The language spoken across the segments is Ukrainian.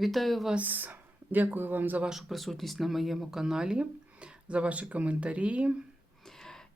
Вітаю вас, дякую вам за вашу присутність на моєму каналі, за ваші коментарі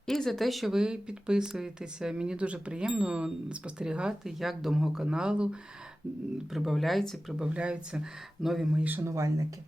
і за те, що ви підписуєтеся. Мені дуже приємно спостерігати, як до мого каналу прибавляються, прибавляються нові мої шанувальники.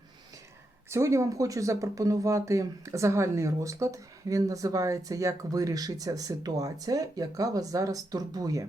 Сьогодні вам хочу запропонувати загальний розклад. Він називається Як вирішиться ситуація, яка вас зараз турбує.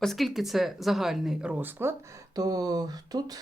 Оскільки це загальний розклад, то тут,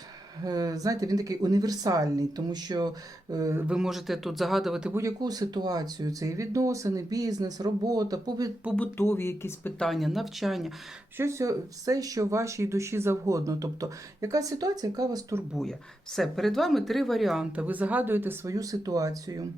знаєте, він такий універсальний, тому що е, ви можете тут загадувати будь-яку ситуацію: це і відносини, бізнес, робота, побутові якісь питання, навчання, щось, все, що вашій душі завгодно. Тобто, яка ситуація, яка вас турбує. Все, перед вами три варіанти. Ви загадуєте свою ситуацію.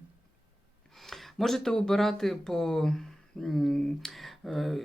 Можете обирати по. е,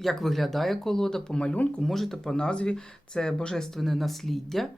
Як виглядає колода по малюнку, можете по назві. Це божественне насліддя,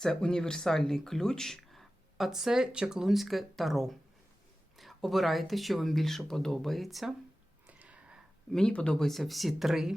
це універсальний ключ, а це чаклунське таро. Обирайте, що вам більше подобається. Мені подобаються всі три.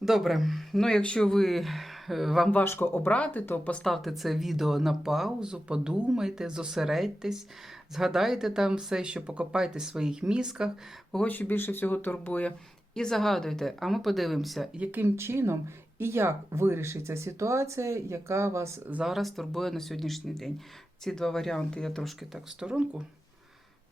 Добре, ну якщо ви, е, вам важко обрати, то поставте це відео на паузу, подумайте, зосередьтесь, згадайте там все, що покопайте в своїх мізках, кого що більше всього турбує. І загадуйте, а ми подивимося, яким чином і як вирішиться ситуація, яка вас зараз турбує на сьогоднішній день. Ці два варіанти я трошки так в сторонку,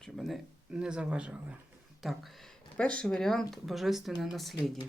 щоб вони не заважали. Так, перший варіант божественне насліддя.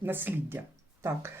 Насліддя. Так.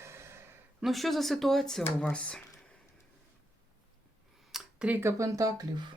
Ну, що за ситуація у вас? Трійка пентаклів.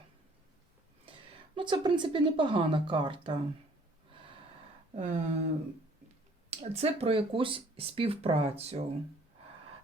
Ну, це, в принципі, непогана карта. Це про якусь співпрацю,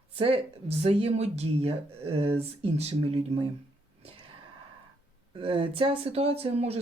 це взаємодія е, з іншими людьми. Е, Ця ситуація може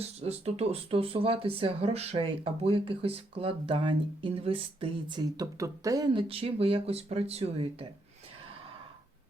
стосуватися грошей або якихось вкладань, інвестицій, тобто те, над чим ви якось працюєте.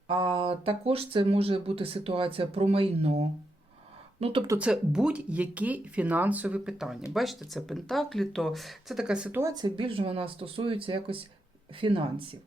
А також це може бути ситуація про майно. Ну, тобто, це будь-які фінансові питання. Бачите, це пентаклі, то це така ситуація, більш вона стосується якось фінансів.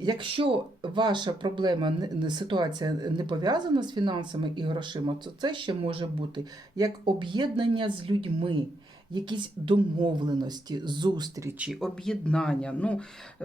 Якщо ваша проблема, ситуація не пов'язана з фінансами і грошима, то це ще може бути як об'єднання з людьми, якісь домовленості, зустрічі, об'єднання. Ну,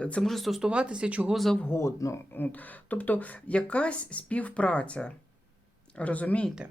це може стосуватися чого завгодно. Тобто якась співпраця. Розумієте?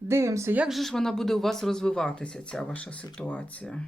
Дивимося, як же ж вона буде у вас розвиватися, ця ваша ситуація.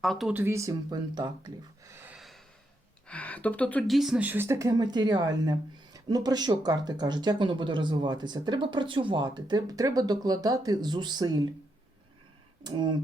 А тут вісім пентаклів. Тобто тут дійсно щось таке матеріальне. Ну, про що карти кажуть? Як воно буде розвиватися? Треба працювати, треба докладати зусиль.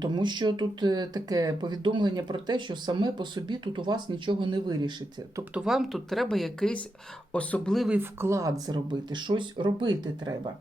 Тому що тут е, таке повідомлення про те, що саме по собі тут у вас нічого не вирішиться. Тобто вам тут треба якийсь особливий вклад зробити, щось робити треба.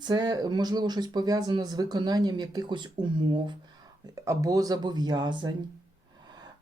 Це, можливо, щось пов'язано з виконанням якихось умов або зобов'язань.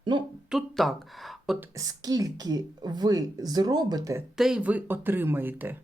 Ну, тут так. От скільки ви зробите, те й ви отримаєте.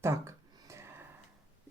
Так.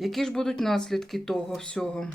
Які ж будуть наслідки того всього?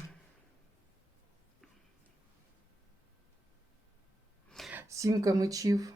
Сімка мечів.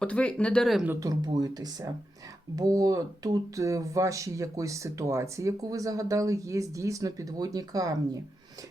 От ви недаремно турбуєтеся, бо тут е, в вашій якоїсь ситуації, яку ви загадали, є дійсно підводні камні.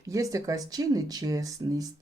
Є якась чи нечесність,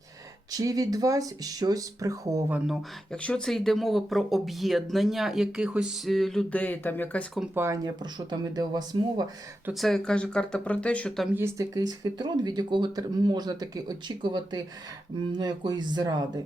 чи від вас щось приховано. Якщо це йде мова про об'єднання якихось е, людей, там якась компанія, про що там іде у вас мова, то це каже карта про те, що там є якийсь хитрон, від якого можна таки очікувати ну, якоїсь зради.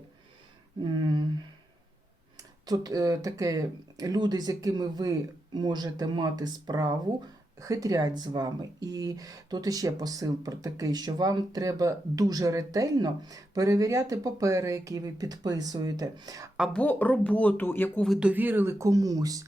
Тут е, таке люди, з якими ви можете мати справу, хитрять з вами. І тут іще посил про такий, що вам треба дуже ретельно перевіряти папери, які ви підписуєте, або роботу, яку ви довірили комусь.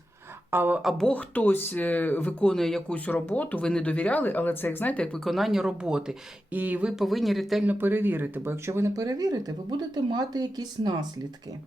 Або хтось е, виконує якусь роботу, ви не довіряли, але це, як знаєте, як виконання роботи. І ви повинні ретельно перевірити, бо якщо ви не перевірите, ви будете мати якісь наслідки.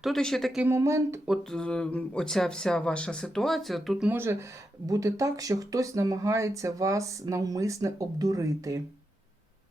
Тут ще такий момент, от е, оця вся ваша ситуація, тут може бути так, що хтось намагається вас навмисне обдурити.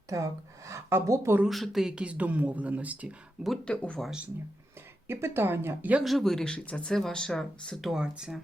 Так. Або порушити якісь домовленості. Будьте уважні. І питання: як же вирішиться це ваша ситуація?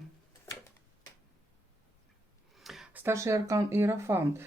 Старший аркан Іерафант.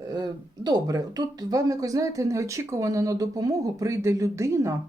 Е, Добре, тут вам якось, знаєте, неочікувано на допомогу прийде людина,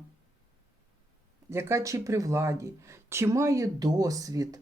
яка чи при владі, чи має досвід,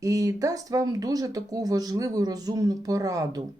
і дасть вам дуже таку важливу розумну пораду.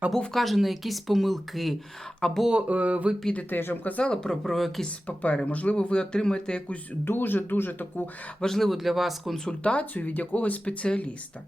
Або вкаже на якісь помилки, або е, ви підете, я ж вам казала про, про якісь папери. Можливо, ви отримаєте якусь дуже-дуже таку важливу для вас консультацію від якогось спеціаліста.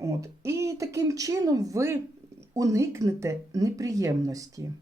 От. І таким чином ви уникнете неприємності.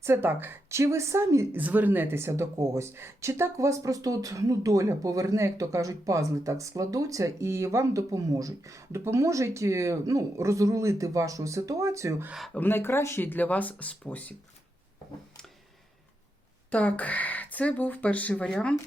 Це так, чи ви самі звернетеся до когось, чи так у вас просто от, ну, доля поверне, як то кажуть, пазли так складуться і вам допоможуть. Допоможуть е, ну, розрулити вашу ситуацію в найкращий для вас спосіб. Так, це був перший варіант.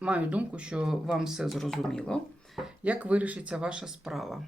Маю думку, що вам все зрозуміло, як вирішиться ваша справа.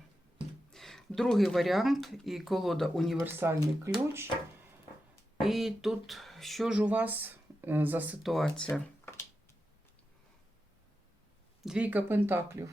Другий варіант і колода універсальний ключ. І тут що ж у вас е, за ситуація? Двійка пентаклів.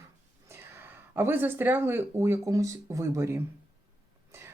А ви застрягли у якомусь виборі.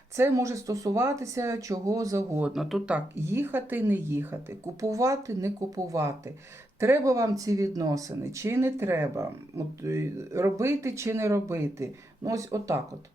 Це може стосуватися чого завгодно. Тут так, їхати, не їхати, купувати, не купувати. Треба вам ці відносини, чи не треба, От, е, робити чи не робити. Ну, ось отак от.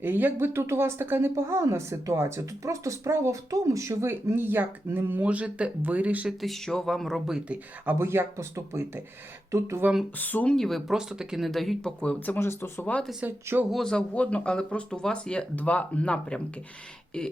Якби тут у вас така непогана ситуація, тут просто справа в тому, що ви ніяк не можете вирішити, що вам робити або як поступити. Тут вам сумніви просто таки не дають покою. Це може стосуватися чого завгодно, але просто у вас є два напрямки.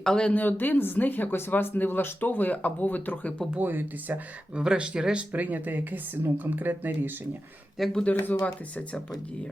Але не один з них якось вас не влаштовує, або ви трохи побоюєтеся, врешті-решт прийняти якесь ну, конкретне рішення. Як буде розвиватися ця подія?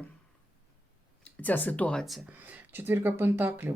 Ця ситуація. Четвірка пентаклів.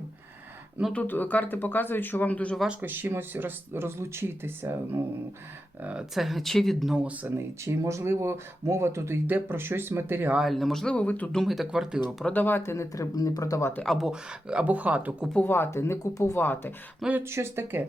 Ну тут карти показують, що вам дуже важко з чимось роз- розлучитися. Ну, е, це чи відносини, чи, можливо, мова тут йде про щось матеріальне. Можливо, ви тут думаєте квартиру продавати, не треба не продавати, або, або хату купувати, не купувати. Ну, от щось таке.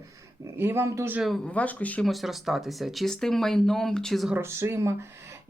І вам дуже важко з чимось розстатися, чи з тим майном, чи з грошима.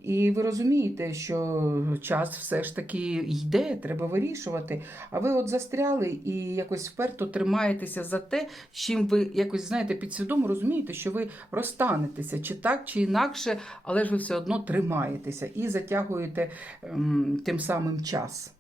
І ви розумієте, що час все ж таки йде, треба вирішувати. А ви от застряли і якось вперто тримаєтеся за те, чим ви якось знаєте підсвідомо розумієте, що ви розстанетеся, чи так, чи інакше, але ж ви все одно тримаєтеся і затягуєте ем, тим самим час.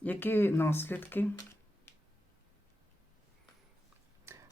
Які наслідки?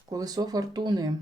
Колесо фортуни.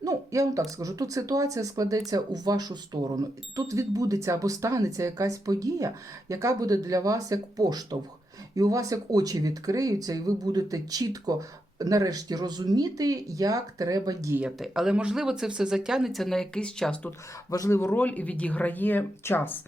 Ну, я вам так скажу, тут ситуація складеться у вашу сторону. Тут відбудеться або станеться якась подія, яка буде для вас як поштовх. І у вас як очі відкриються, і ви будете чітко нарешті розуміти, як треба діяти. Але можливо, це все затягнеться на якийсь час. Тут важливу роль відіграє час.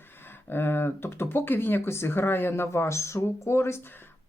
Е, Тобто, поки він якось грає на вашу користь,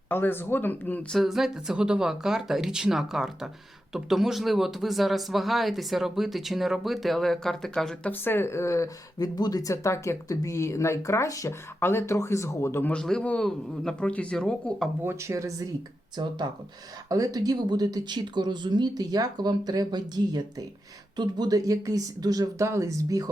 але згодом м, це знаєте, це годова карта, річна карта. Тобто, можливо, от ви зараз вагаєтеся робити чи не робити, але карти кажуть, та все е, відбудеться так, як тобі найкраще, але трохи згодом. Можливо, на протязі року або через рік. Це отак. От. Але тоді ви будете чітко розуміти, як вам треба діяти. Тут буде якийсь дуже вдалий збіг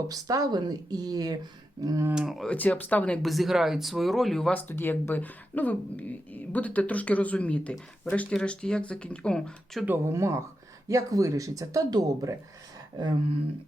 обставин, і ці обставини якби зіграють свою роль, і у вас тоді якби ну, ви будете трошки розуміти. Врешті-решті, як закінчити. О, чудово, мах. Як вирішиться? Та добре. Ем,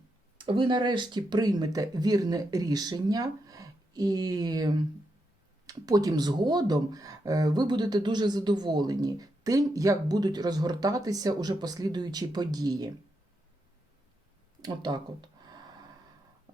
ви нарешті приймете вірне рішення, і потім згодом е, ви будете дуже задоволені тим, як будуть розгортатися уже послідуючі події. Отак от.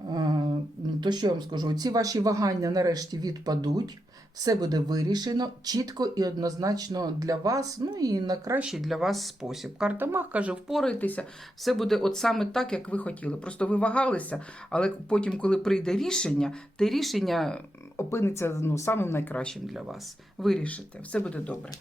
Е, То що я вам скажу? Ці ваші вагання нарешті відпадуть, все буде вирішено чітко і однозначно для вас, ну і на кращий для вас спосіб. Карта Мах каже, впорайтеся, все буде от саме так, як ви хотіли. Просто ви вагалися, але потім, коли прийде рішення, те рішення опиниться ну, самим найкращим для вас. Вирішите, все буде добре.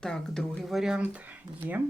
Так, другий варіант є.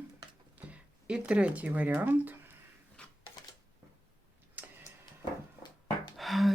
І третій варіант.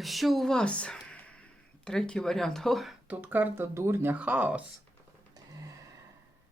Що у вас? Третій варіант. О, тут карта дурня, хаос.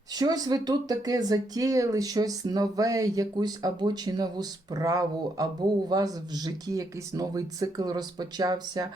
Щось ви тут таке затіяли, щось нове, якусь або чи нову справу, або у вас в житті якийсь новий цикл розпочався,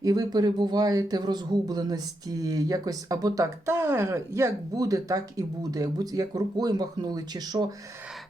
і ви перебуваєте в розгубленості, якось або так, та як буде, так і буде. Як рукою махнули, чи що.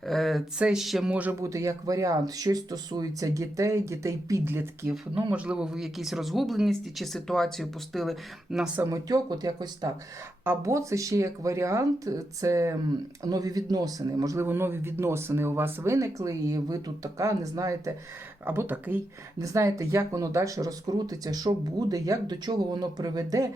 Е, Це ще може бути як варіант, щось стосується дітей, дітей-підлітків. Ну, можливо, ви в якійсь розгубленості чи ситуацію пустили на самотьок, от якось так. Або це ще як варіант, це нові відносини. Можливо, нові відносини у вас виникли, і ви тут така не знаєте, або такий, не знаєте, як воно далі розкрутиться, що буде, як до чого воно приведе.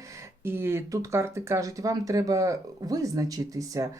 І тут карти кажуть, вам треба визначитися,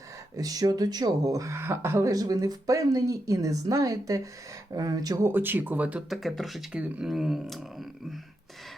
що до чого, але ж ви не впевнені і не знаєте, е, чого очікувати. Тут таке трошечки.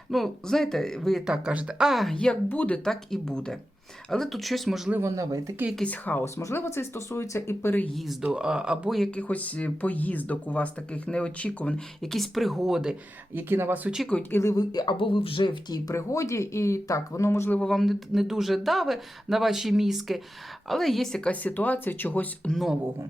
Ну, знаєте, ви так кажете, а як буде, так і буде. Але тут щось можливо нове, такий якийсь хаос. Можливо, це стосується і переїзду, або якихось поїздок у вас таких неочікуваних, якісь пригоди, які на вас очікують, або ви вже в тій пригоді, і так, воно, можливо, вам не, дуже даве на ваші мізки, але є якась ситуація чогось нового.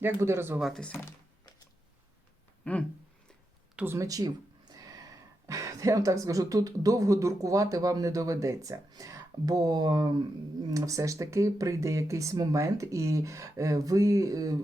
Як буде розвиватися? Туз мечів. Я вам так скажу, тут довго дуркувати вам не доведеться. Бо все ж таки прийде якийсь момент, і е, ви, е,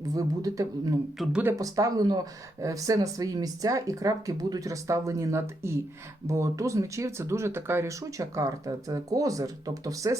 ви будете, ну, тут буде поставлено е, все на свої місця, і крапки будуть розставлені над І. Бо туз мечів це дуже така рішуча карта, це козир. Тобто, все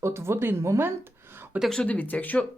от в один момент, от якщо дивіться, якщо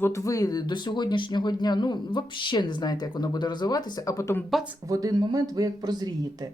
от ви до сьогоднішнього дня ну, взагалі не знаєте, як воно буде розвиватися, а потім бац, в один момент ви як прозрієте.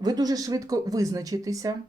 Ви дуже швидко визначитеся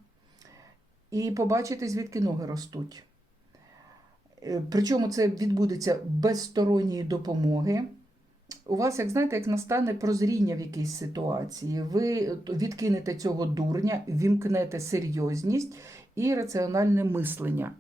і побачите, звідки ноги ростуть. Е, Причому це відбудеться без сторонньої допомоги. У вас, як знаєте, як настане прозріння в якійсь ситуації, ви відкинете цього дурня, вімкнете серйозність і раціональне мислення.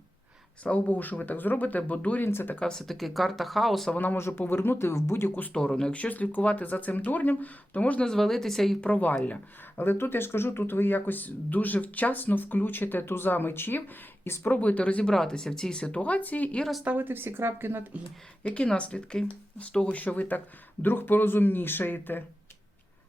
Слава Богу, що ви так зробите, бо дурінь це така все-таки карта хаоса, вона може повернути в будь-яку сторону. Якщо слідкувати за цим дурнем, то можна звалитися і в провалля. Але тут я ж кажу, тут ви якось дуже вчасно включите туза мечів і спробуєте розібратися в цій ситуації і розставити всі крапки над І. Які наслідки з того, що ви так друг порозумнішаєте?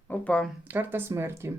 Опа, карта смерті.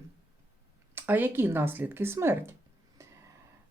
А які наслідки? Смерть.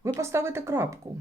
Ви поставите крапку.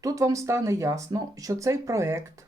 Тут вам стане ясно, що цей проект.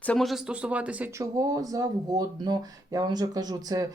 Це може стосуватися чого завгодно. Я вам вже кажу, це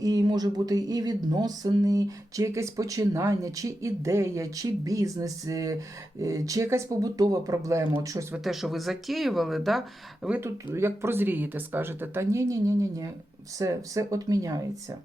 і може бути і відносини, чи якесь починання, чи ідея, чи бізнес, е, е, чи якась побутова проблема. От щось ви те, що ви затіювали, да? ви тут як прозрієте, скажете, та ні, ні, все, все отміняється.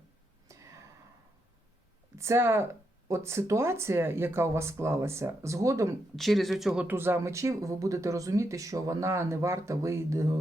Ця от ситуація, яка у вас склалася, згодом через оцього туза мечів ви будете розуміти, що вона не варта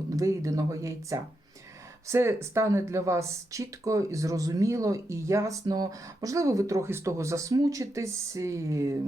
виїденого, яйця. Все стане для вас чітко і зрозуміло і ясно. Можливо, ви трохи з того засмучитесь, і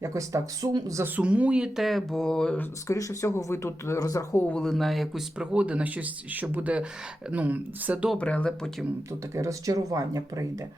якось так сум, засумуєте, бо, скоріше всього, ви тут розраховували на якусь пригоду, на щось, що буде ну, все добре, але потім тут таке розчарування прийде.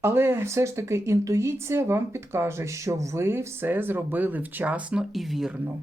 Але все ж таки інтуїція вам підкаже, що ви все зробили вчасно і вірно.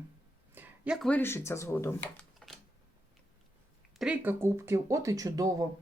Як вирішиться згодом? Трійка кубків, от і чудово.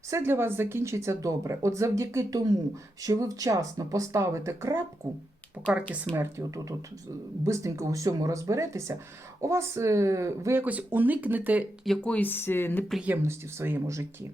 Все для вас закінчиться добре. От завдяки тому, що ви вчасно поставите крапку по карті смерті, отут от, бистренько у всьому розберетеся, у вас е, ви якось уникнете якоїсь е, неприємності в своєму житті.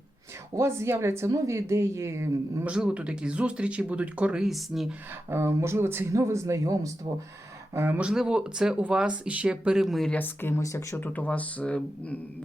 У вас з'являться нові ідеї, можливо, тут якісь зустрічі будуть корисні, е, можливо, це і нове знайомство. Е, Можливо, це у вас іще перемиря з кимось. Якщо тут у вас е,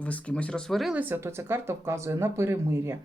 ви з кимось розсварилися, то ця карта вказує на перемиря.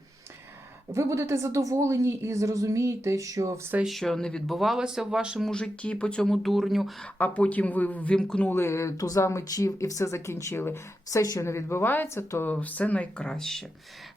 Ви будете задоволені і зрозумієте, що все, що не відбувалося в вашому житті по цьому дурню, а потім ви вімкнули туза мечів і все закінчили. Все, що не відбувається, то все найкраще.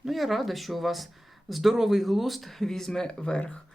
Ну, я рада, що у вас здоровий глузд візьме верх.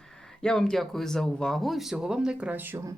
Я вам дякую за увагу і всього вам найкращого.